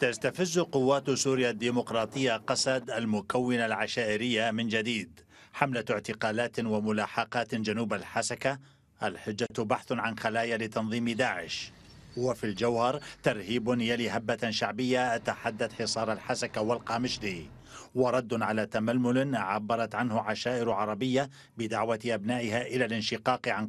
تستفز قوات سوريا الديمقراطية قسد المكونة العشائرية من جديد حملة اعتقالات وملاحقات جنوب الحسكة. الحجة بحث عن خلايا لتنظيم داعش. وفي الجوهر ترهيب يلي هبة شعبية تحدت حصار الحسكة والقامشلي ورد على تململ عبرت عنه عشائر عربية بدعوة أبنائها إلى الانشقاق عن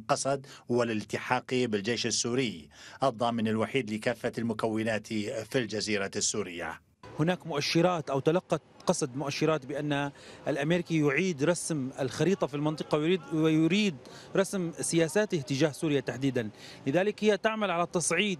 قسد والالتحاق بالجيش السوري. الضامن الوحيد لكافة المكونات في الجزيرة السورية. هناك مؤشرات أو تلقت قصد مؤشرات بأن الأمريكي يعيد رسم الخريطة في المنطقة ويريد ويريد رسم سياساته تجاه سوريا تحديدا، لذلك هي تعمل على التصعيد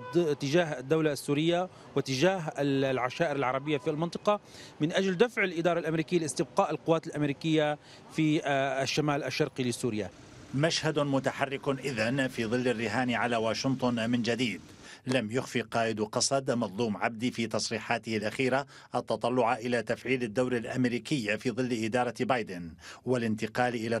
تجاه الدولة السورية وتجاه العشائر العربية في المنطقة من أجل دفع الإدارة الأمريكية لاستبقاء القوات الأمريكية في الشمال الشرقي لسوريا. مشهد متحرك اذا في ظل الرهان على واشنطن من جديد. لم يخفي قائد قصد مظلوم عبدي في تصريحاته الأخيرة التطلع إلى تفعيل الدور الأمريكي في ظل إدارة بايدن والانتقال إلى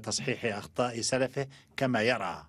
تصحيح أخطاء سلفه كما يرى.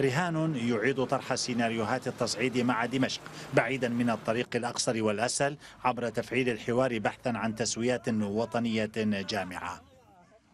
رهان يعيد طرح سيناريوهات التصعيد مع دمشق بعيدا من الطريق الأقصر والأسهل عبر تفعيل الحوار بحثا عن تسويات وطنية جامعة.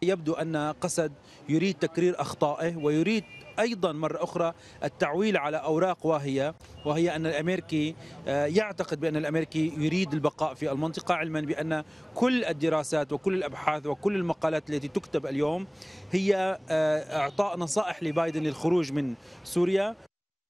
يبدو أن قسد يريد تكرير أخطائه ويريد أيضا مرة أخرى التعويل على أوراق واهية وهي أن الأمريكي آه، يعتقد بأن الأمريكي يريد البقاء في المنطقة علما بأن كل الدراسات وكل الأبحاث وكل المقالات التي تكتب اليوم هي آه، إعطاء نصائح لبايدن للخروج من سوريا.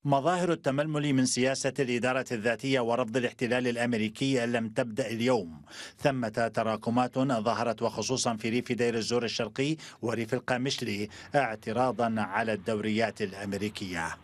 مظاهر التململ من سياسة الإدارة الذاتية ورفض الاحتلال الأمريكي لم تبدأ اليوم. ثمة تراكمات ظهرت وخصوصا في ريف دير الزور الشرقي وريف القامشلي اعتراضا على الدوريات الأمريكية.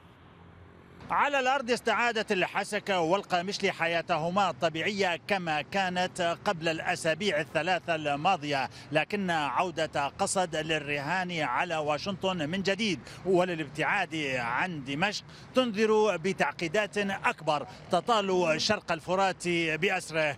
على الأرض استعادت الحسكة والقامشلي حياتهما الطبيعية كما كانت قبل الأسابيع الثلاثة الماضية لكن عودة قصد للرهان على واشنطن من جديد وللابتعاد عن دمشق تنذر بتعقيدات أكبر تطال شرق الفرات بأسره.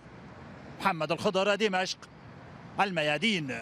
محمد الخضر دمشق الميادين.